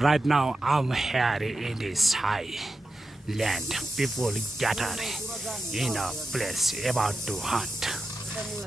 Right now, I'm here in this high land. People gather in a place about to hunt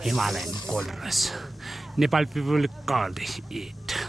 Himalayan cobras. Nepal people called it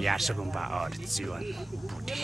Yasagumba or Jivan Booty.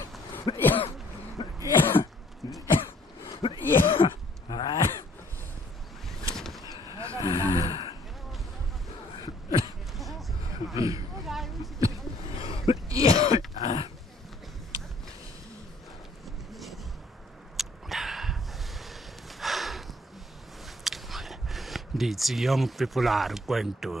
These young people are going to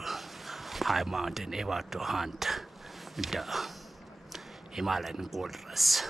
high mountain ever to hunt the Himalayan walrus.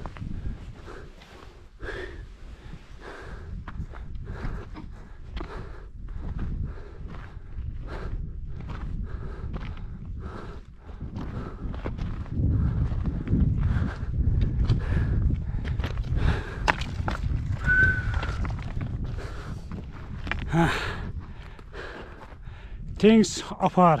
Things offer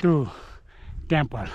to temple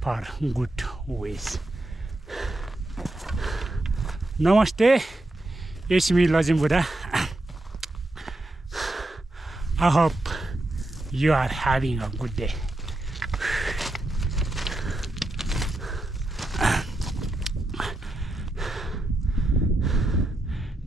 for good ways. Namaste, it's me Lajim Buddha. I hope you are having a good day.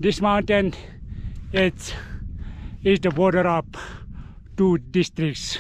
This mountain is, is the border of two districts,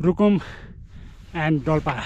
Rukum and Dolpa.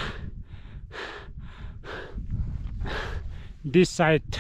This side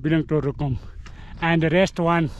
belong to Rukum and the rest one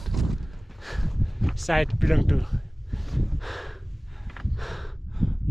side belong to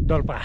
Dolpa.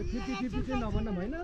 Fifty fifty चाहिँ नभन्दा होइन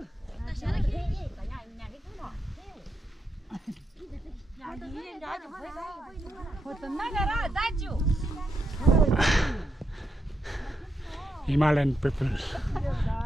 Himalayan people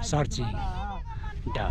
searching the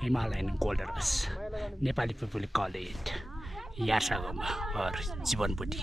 Himalayan golders. Nepali people call it Yasagama or Jivanbuti.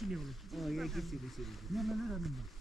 छ छ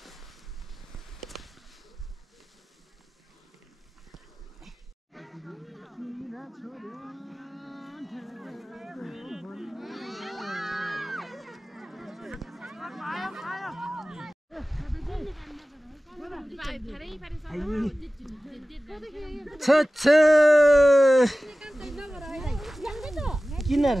किन र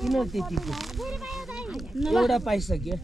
किन त्यतिको। एउटा पाइसक्यो।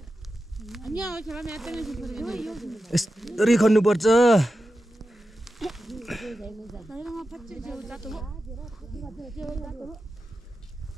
यस्तरी खन्नुपर्छ।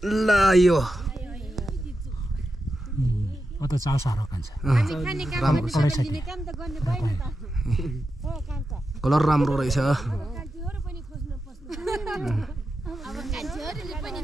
ल यो ओ त चाउ साह्रो कान्छ हामी खाने काम राम्रो गर्ने छ। सबैले दिने काम त गर्ने भएन त काम त कलर राम्रो रहेछ।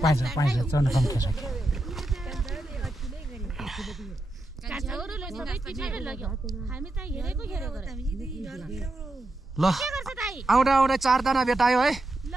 पाइन्छ पाइन्छ रे। ल के गर्छ दाइ आउँदा आउँदा चारजना भेटायो है। ल।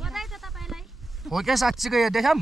बधाई त तपाईँलाई। हो क्या साँच्चीको यो देखाम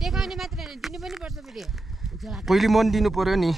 देखाउने मात्र होइन दिनु पनि पर्छ फेरि। पहिले मन दिनु पर्यो नि।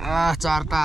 आ चारटा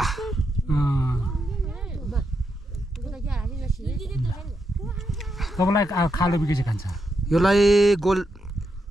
तपाईँलाई खाले बिकी चाहिँ खान्छ? यसलाई गोल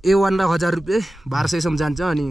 ए वान लाख हजार रुपियाँ बाह्र सयसम्म जान्छ अनि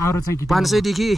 अरू चाहिँ कि पाँच सयदेखि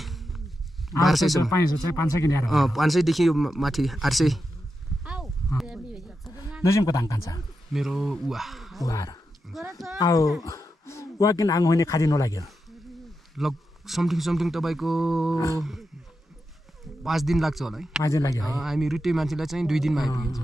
बाह्र सयसम्म पाँच सयदेखि माथि आठ सय। नजिमको दाम कान्छ? मेरो उहाँ किन आङ हुने खादिनु लाग्यो लग समथिङ समथिङ तपाईँको पाँच दिन लाग्छ होला है। पाँच दिन लाग्यो हामी रुटे मान्छेलाई चाहिँ दुई दिनमा आइपुगिन्छ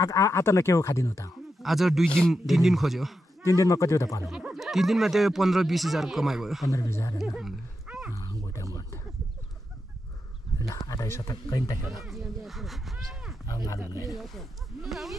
आ- आ- आता न के हो खादिनु त आज दुई दिन तिन दिन खोज्यो। तिन दिनमा कति उता पालो? तिन दिनमा त्यो पन्ध्र बिस हजार कमाइ भयो। पन्ध्र बिस हजार गोटा ल अढाई सय त कहीँ त खेल अब मालुम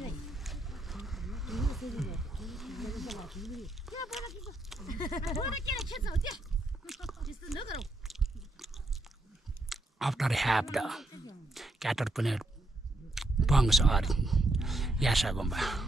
नहीं। After have the caterpillar bungs are Yashagomba. Now I feel more strong.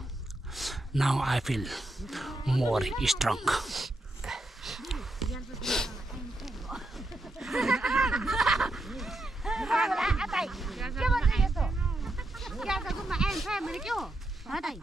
के भन्छ यस्तो ग्यासको आइम फाइम भने के ह दाइ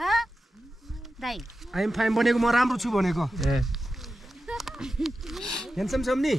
ह दाइ आइएम फाइम बनेको म राम्रो छु भनेको ए छौँ नि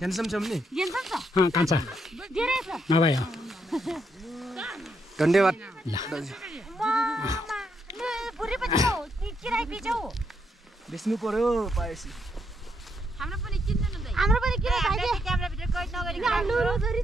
ह्यान्डसम छौँ नि कान्छ नभए धन्यवाद पिछौ बेच्नु पर्यो पाएपछि हाम्रो पनि किन्न न दाइ हाम्रो पनि किन भाइ क्यामेरा भित्र कैद नगरी लुरु गरी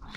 Ah,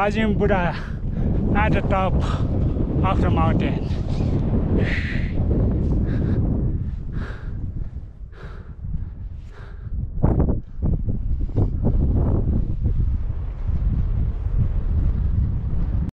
Lazim Buddha at the top of the mountain.